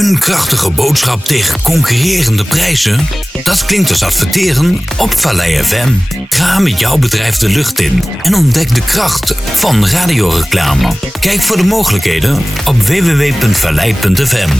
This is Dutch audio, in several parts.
Een krachtige boodschap tegen concurrerende prijzen? Dat klinkt als adverteren op Vallei FM. Ga met jouw bedrijf de lucht in en ontdek de kracht van radioreclame. Kijk voor de mogelijkheden op www.vallei.fm.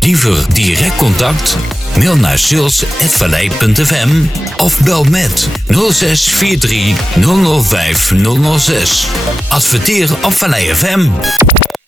Liever direct contact? Mail naar sales.vallei.fm of bel met 0643 005 006. Adverteer op Vallei FM.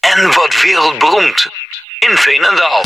En wat wereldberoemd in Veenendaal.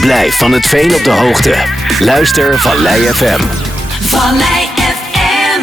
Blijf van het veen op de hoogte. Luister Vallei FM. Vallei FM,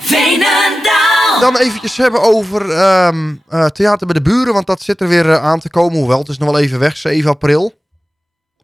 Veenendaal. Dan eventjes hebben over ehm, eh, Theater bij de Buren, want dat zit er weer eh, aan te komen. Hoewel, het is nog wel even weg, 7 april.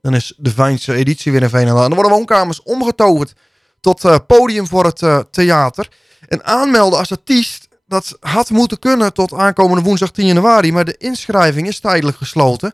Dan is de Vijnse editie weer in Veenendaal. En dan worden woonkamers omgetoverd tot eh, podium voor het eh, theater. En aanmelden als artiest, dat had moeten kunnen tot aankomende woensdag 10 januari. Maar de inschrijving is tijdelijk gesloten.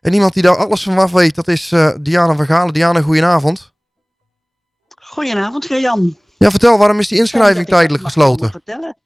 En iemand die daar alles van af weet, dat is eh, Diana van Galen. Diana, goedenavond. Goedenavond, Jan. Ja, vertel, waarom is die inschrijving tijdelijk gesloten? Vertellen.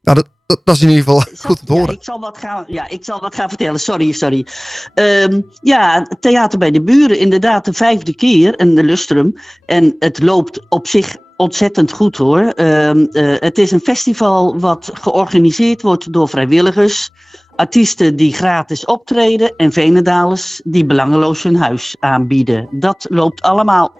Nou, dat, dat, dat is in ieder geval goed te Ja, horen. ik zal wat gaan, ja, ik zal wat gaan vertellen. Sorry, sorry. Ehm, ja, Theater bij de Buren, inderdaad de vijfde keer in de Lustrum. En het loopt op zich ontzettend goed hoor. Ehm, eh, het is een festival wat georganiseerd wordt door vrijwilligers. Artiesten die gratis optreden en Venendalers die belangeloos hun huis aanbieden. Dat loopt allemaal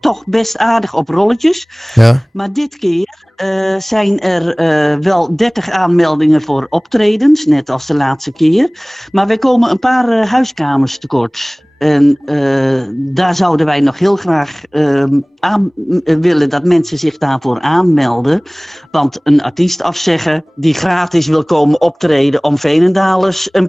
toch best aardig op rolletjes. Ja. Maar dit keer eh, zijn er eh, wel 30 aanmeldingen voor optredens, net als de laatste keer. Maar wij komen een paar huiskamers tekort. En eh, daar zouden wij nog heel graag ehm, aan eh, willen dat mensen zich daarvoor aanmelden. Want een artiest afzeggen die gratis wil komen optreden om Venendalers een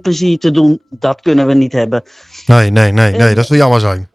plezier te doen, dat kunnen we niet hebben. Nee, nee, nee, nee, dat zou jammer zijn.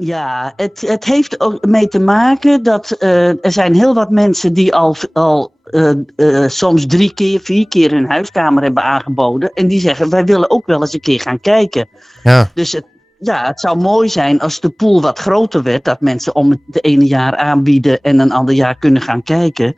Ja, het, het heeft ook mee te maken dat eh, er zijn heel wat mensen die al, al eh, eh, soms drie keer, vier keer hun huiskamer hebben aangeboden. En die zeggen, wij willen ook wel eens een keer gaan kijken. Ja. Dus het, ja, het zou mooi zijn als de pool wat groter werd. Dat mensen om het de ene jaar aanbieden en een ander jaar kunnen gaan kijken.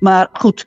Maar goed,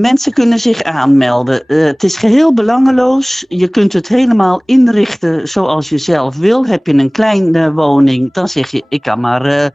mensen kunnen zich aanmelden. Eh, het is geheel belangeloos. Je kunt het helemaal inrichten zoals je zelf wil. Heb je een kleine woning, dan zeg je, ik kan maar eh, eh,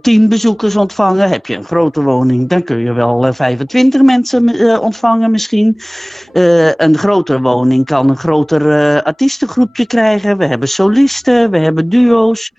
tien bezoekers ontvangen. Heb je een grote woning, dan kun je wel eh, 25 mensen ontvangen misschien. Een grotere woning kan een groter artiestengroepje krijgen. We hebben solisten, we hebben duo's.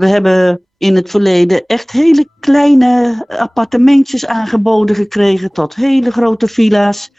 We hebben in het verleden echt hele kleine appartementjes aangeboden gekregen tot hele grote villa's.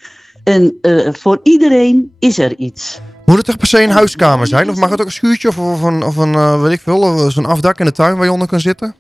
En eh, voor iedereen is er iets. Moet het toch per se een huiskamer zijn? Of mag het ook een schuurtje of, of een, of een eh, ik zo'n afdak in de tuin waar je onder kan zitten?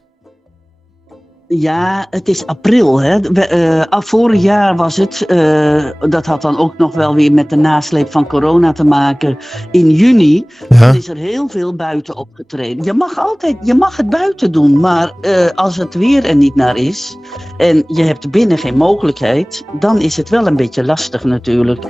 Ja, het is april. Hè. We, eh, ah, vorig jaar was het, eh, dat had dan ook nog wel weer met de nasleep van corona te maken. In juni Ja. dan is er heel veel buiten opgetreden. Je mag altijd, je mag het buiten doen, maar eh, als het weer er niet naar is en je hebt binnen geen mogelijkheid, dan is het wel een beetje lastig natuurlijk.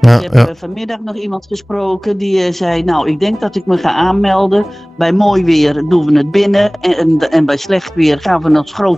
Ja, ik heb ja. vanmiddag nog iemand gesproken die zei, nou ik denk dat ik me ga aanmelden. Bij mooi weer doen we het binnen en, en, bij slecht weer gaan we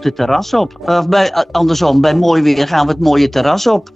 het terras op. Of bij, eh, andersom, bij mooi weer gaan we het mooie terras op.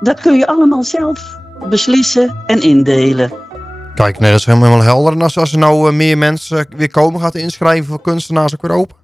Dat kun je allemaal zelf beslissen en indelen. Kijk, nee, dat is helemaal helder. En als, er nou eh, meer mensen weer komen, gaat de inschrijving voor kunstenaars ook weer open?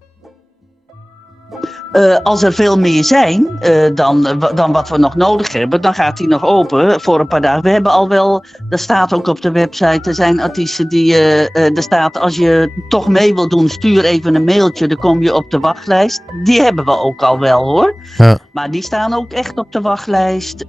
Eh, als er veel meer zijn eh, dan, eh, dan wat we nog nodig hebben, dan gaat die nog open voor een paar dagen. We hebben al wel, er staat ook op de website, er zijn artiesten die, er staat als je toch mee wil doen, stuur even een mailtje, dan kom je op de wachtlijst. Die hebben we ook al wel hoor. Ja. Maar die staan ook echt op de wachtlijst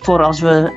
voor als we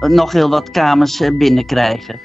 nog heel wat kamers binnenkrijgen.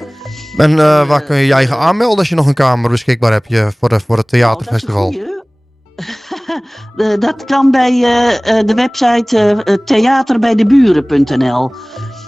En eh, waar kun je je eigen aanmelden als je nog een kamer beschikbaar hebt je, voor, de, voor het theaterfestival? Oh, dat. Eh, dat kan bij eh, eh, de website theaterbijdeburen.nl.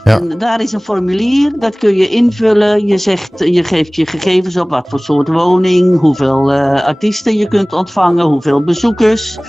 Ja. En daar is een formulier, dat kun je invullen. Je, zegt, je geeft je gegevens op, wat voor soort woning, hoeveel artiesten je kunt ontvangen, hoeveel bezoekers.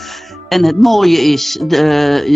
En het mooie is, de,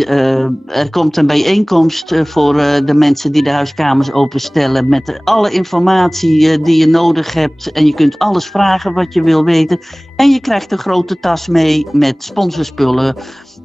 eh, er komt een bijeenkomst eh, voor eh, de mensen die de huiskamers openstellen. Met alle informatie die je nodig hebt. En je kunt alles vragen wat je wil weten. En je krijgt een grote tas mee met sponsorspullen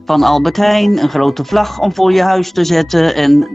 van Albert Heijn. Een grote vlag om voor je huis te zetten. En,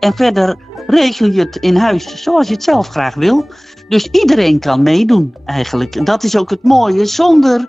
en verder regel je het in huis zoals je het zelf graag wil. Dus iedereen kan meedoen eigenlijk. Dat is ook het mooie. Zonder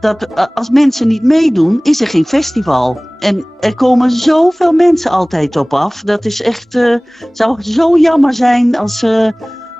dat eh, als mensen niet meedoen, is er geen festival. En er komen zoveel mensen altijd op af. Dat is echt, eh zou zo jammer zijn als, eh,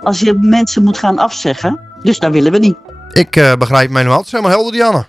als je mensen moet gaan afzeggen. Dus dat willen we niet. Ik begrijp mij nu. Het is helemaal helder, Dianne.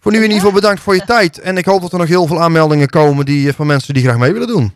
Voor nu in ieder geval bedankt voor je tijd. En ik hoop dat er nog heel veel aanmeldingen komen die, van mensen die graag mee willen doen.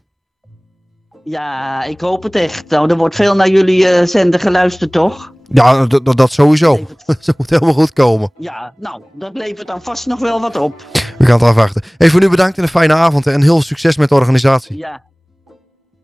Ja, ik hoop het echt. Nou, er wordt veel naar jullie zender geluisterd, toch? Ja, dat- dat- dat sowieso. Dat moet helemaal goed komen. Ja, nou, dat levert dan vast nog wel wat op. We gaan het afwachten. Hey, voor nu bedankt en een fijne avond. En heel veel succes met de organisatie. Ja.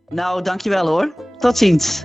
Nou, dankjewel hoor. Tot ziens.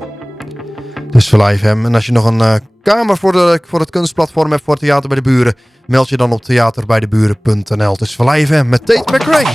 Dus voor Live hem. En als je nog een eh, kamer voor, de, voor het kunstplatform hebt voor Theater bij de Buren, meld je dan op theaterbijdeburen.nl. Is voor Live hem met Tate McRae.